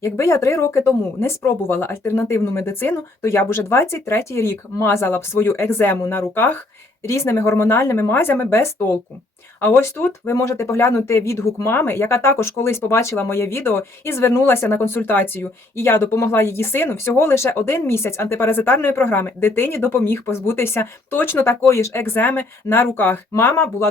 Якби я три роки тому не спробувала альтернативну медицину, то я б уже 23-й рік мазала б свою екзему на руках різними гормональними мазями без толку. А ось тут ви можете поглянути відгук мами, яка також колись побачила моє відео і звернулася на консультацію. І я допомогла її сину всього лише один місяць антипаразитарної програми. Дитині допоміг позбутися точно такої ж екземи на руках. Мама була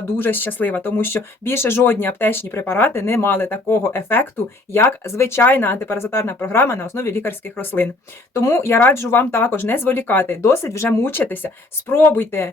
дуже щаслива, тому що більше жодні аптечні препарати не мали такого ефекту, як звичайна антипаразитарна програма на основі лікарських рослин. Тому я раджу вам також не зволікати, досить вже мучитися. Спробуйте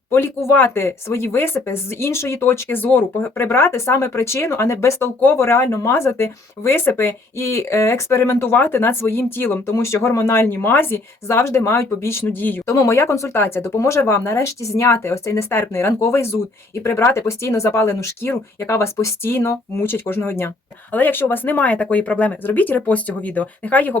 полікувати свої висипи з іншої точки зору, прибрати саме причину, а не безтолково реально мазати висипи і е, експериментувати над своїм тілом, тому що гормональні мазі завжди мають побічну дію. Тому моя консультація допоможе вам нарешті зняти ось цей нестерпний ранковий зуд і прибрати постійно запалену шкіру, яка вас постійно мучить кожного дня. Але якщо у вас немає такої проблеми, зробіть репост цього відео. Нехай його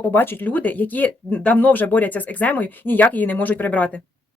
побачать люди, які давно вже борються з екземою, ніяк її не можуть прибрати.